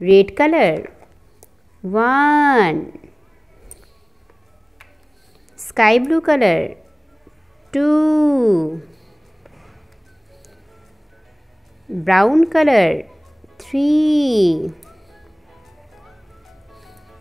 red color. 1 sky blue color. 2 brown color. 3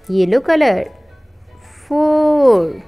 yellow color. 4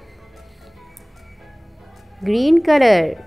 green color.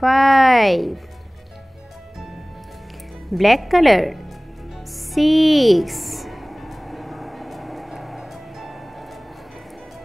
5 black color 6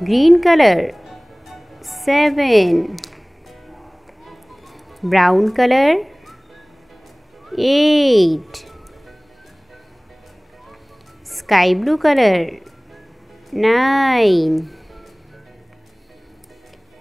green color. 7 brown color. 8 sky blue color. 9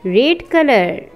red color.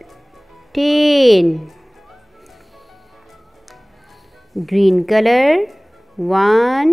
10 green color one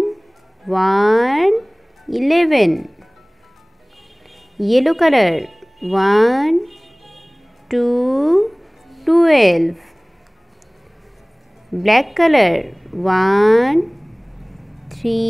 one eleven yellow colour one two twelve black colour one three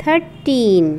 thirteen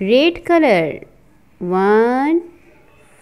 red colour one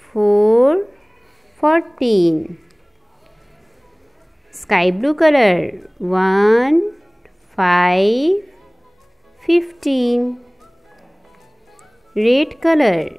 four fourteen sky blue color 1 5 15 red color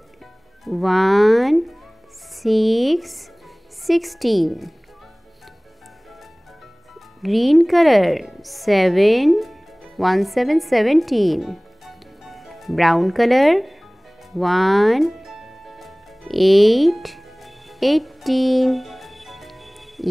1 6 16 green color 7 1 7 17 brown color 1 8 18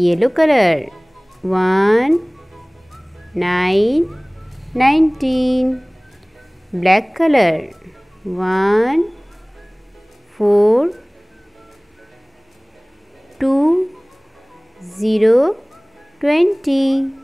yellow color 1 9 19 black color. 1 4 2 0 20